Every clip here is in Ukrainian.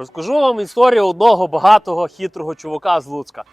Розкажу вам історію одного багатого хитрого чувака з Луцька.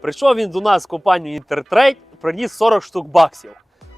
Прийшов він до нас в компанію Intertrade, приніс 40 штук баксів.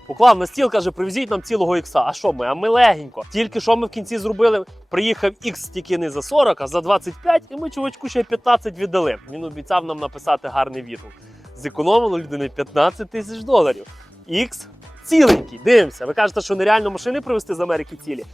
Поклав на стіл, каже, привезіть нам цілого ікса. А що ми? А ми легенько. Тільки що ми в кінці зробили? Приїхав ікс тільки не за 40, а за 25, і ми чувачку ще 15 віддали. Він обіцяв нам написати гарний відгук. Зекономило людини 15 тисяч доларів. Ікс ціленький. Дивимося. Ви кажете, що нереально машини привезти з Америки цілі.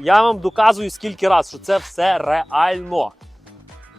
Я вам доказую скільки раз, що це все реально.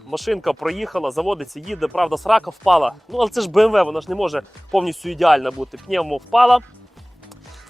Машинка проїхала, заводиться, їде, правда, срака впала. Ну, але це ж BMW, вона ж не може повністю ідеальна бути. Пневмо впала.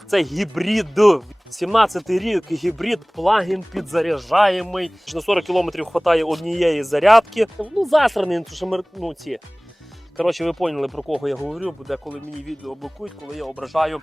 Це гібрид. 17 рік гібрид, плагін підзаряджаємий. На 40 км вистачає однієї зарядки. Ну, засраний, що ми, ну, ці. Коротше, ви поняли, про кого я говорю, буде, коли мені відео блокують, коли я ображаю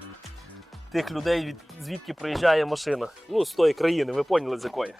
тих людей, від, звідки приїжджає машина. Ну, з тої країни, ви поняли з якої.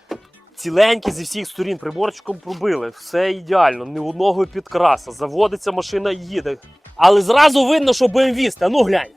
Ціленькі зі всіх сторін приборчиком пробили, все ідеально, ні одного підкраса. Заводиться машина і їде. Але зразу видно, що BMW, а ну глянь.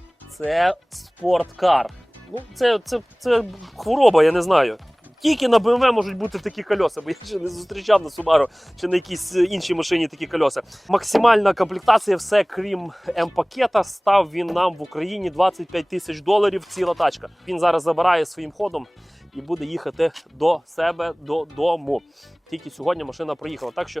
Це спорткар. Ну, це, це, це хвороба, я не знаю. Тільки на BMW можуть бути такі кольоса, бо я ще не зустрічав на Subaru чи на якійсь іншій машині такі кольоса. Максимальна комплектація, все крім М-пакета, став він нам в Україні 25 тисяч доларів. Ціла тачка. Він зараз забирає своїм ходом і буде їхати до себе додому. Тільки сьогодні машина проїхала. Так що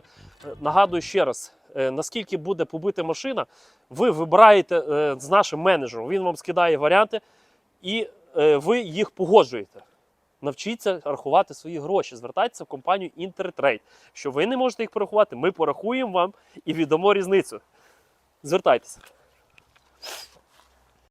е, нагадую ще раз, е, наскільки буде побита машина, ви вибираєте е, з нашим менеджером. Він вам скидає варіанти, і ви їх погоджуєте. Навчіться рахувати свої гроші, звертайтеся в компанію Інтертрейд. Що ви не можете їх порахувати, ми порахуємо вам і віддамо різницю. Звертайтеся.